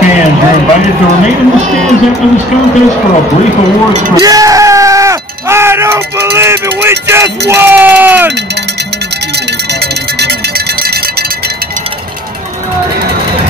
fans, you're invited to remain in the stands after this contest for a brief awards. Yeah! I don't believe it! We just won!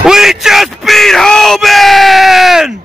We just beat Hoban!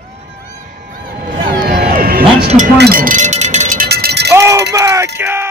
That's the final. Oh my god!